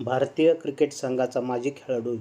भारतीय क्रिकेट संघाचा माजी खेळाडू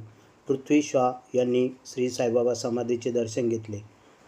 पृथ्वी शॉ यांनी श्री साईबाबा समाधीचे दर्शन घेतले.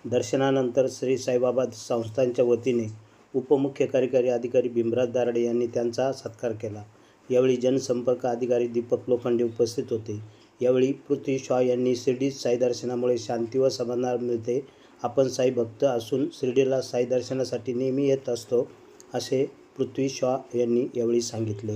दर्शनानंतर श्री साईबाबा संस्थांच्या वतीने उपमुख्य कार्यकारी अधिकारी भीमराज दारडे यांनी त्यांचा सत्कार केला. यावेळी जनसंपर्क अधिकारी दीपक लोखंडे उपस्थित होते. यावेळी पृथ्वी शॉ यांनी शिर्डीत साई दर्शनामुळे शांती व समाधान मिळते. आपण साई भक्त असून शिर्डीला साई दर्शनासाठी नेहमी येत असतो असे पृथ्वी शॉ यांनी यावेळी सांगितले.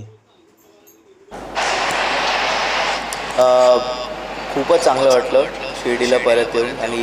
खूपच चांगलं वाटलं शिर्डीला परत येऊन. आणि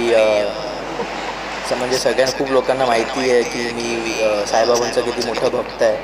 म्हणजे सगळ्यांना खूप लोकांना माहिती आहे की मी साईबाबांचं साईबाबांचा किती मोठा भक्त आहे.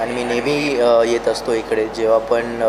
आणि मी नेहमी येत असतो इकडे. जेव्हा पण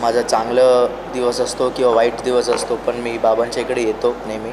माझा चांगलं दिवस असतो किंवा वाईट दिवस असतो पण मी बाबांच्या इकडे येतो नेहमी.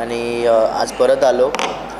आणि आज परत आलो.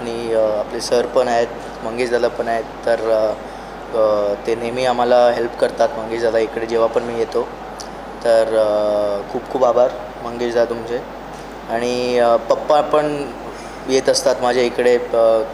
आणि आपले सर पण आहेत मंगेश दादा पण आहेत. तर ते नेहमी आम्हाला हेल्प करतात मंगेश दादा इकडे जेव्हा पण मी येतो. तर खूप खूप आभार मंगेशदा तुमचे. आणि पप्पा पण येत असतात माझ्या इकडे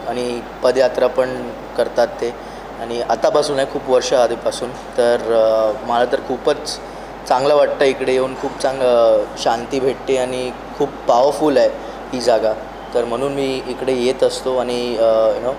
आणि पदयात्रा पण करतात ते. आणि आतापासून आहे खूप वर्ष आधीपासून. तर मला तर खूपच चांगलं वाटतं इकडे येऊन खूप चांगलं शांती भेटते आणि खूप पॉवरफुल आहे ही जागा. तर म्हणून मी इकडे येत असतो आणि यु नो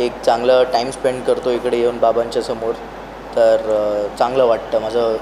एक चांगलं टाईम स्पेंड करतो इकडे येऊन बाबांच्या समोर. तर चांगलं वाटतं. माझं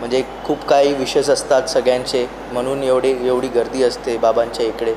म्हणजे खूप काही विशेष असतात सगळ्यांचे. म्हणून एवढे एवढी गर्दी असते बाबांच्या इकडे.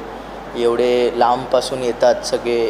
एवढे लांबपासून येतात सगळे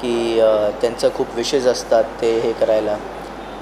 की त्यांचं खूप विशेष असतात ते हे करायला.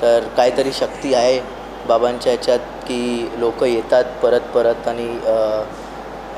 तर काहीतरी शक्ती आहे बाबांच्या ह्याच्यात की लोक येतात परत परत आणि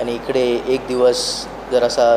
आणि इकडे एक दिवस जरासा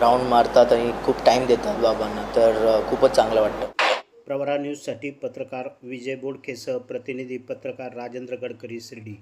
राऊंड मारतात आणि खूप टाईम देतात बाबांना. तर खूपच चांगलं वाटतं. प्रवरा न्यूजसाठी पत्रकार विजय बोडकेसह प्रतिनिधी पत्रकार राजेंद्र गडकरी शिर्डी.